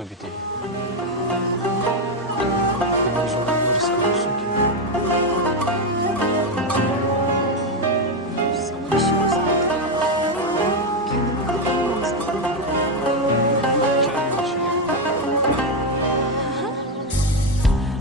tatlı bir dil. Şey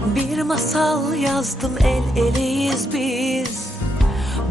yani. Bir masal yazdım el eleyiz biz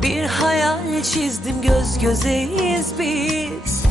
Bir hayal çizdim göz gözeyiz biz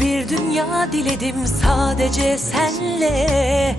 Bir dünya diledim sadece senle.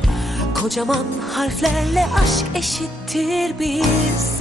Kocaman harflerle aşk eşittir biz.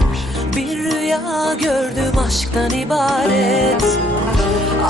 Bir rüya gördüm aşktan ibaret.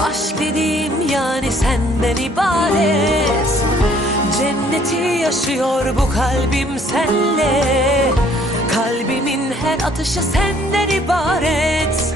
Aşk dediğim yani senden ibaret. Cenneti yaşıyor bu kalbim senle. Kalbimin her atışı senden ibaret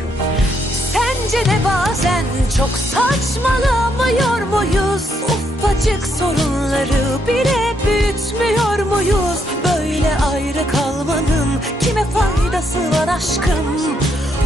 Sence de bazen çok saçmalamıyor muyuz? Ufacık sorunları bile büyütmüyor muyuz? Böyle ayrı kalmanın kime faydası var aşkım?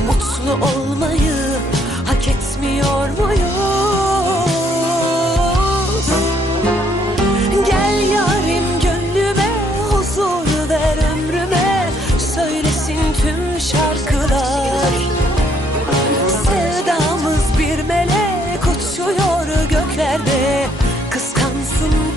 Mutlu olmayı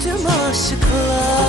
tüm aşıklar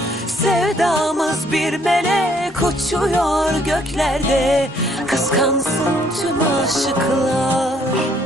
Sevdamız bir melek uçuyor göklerde. Kıskansın tüm aşıklar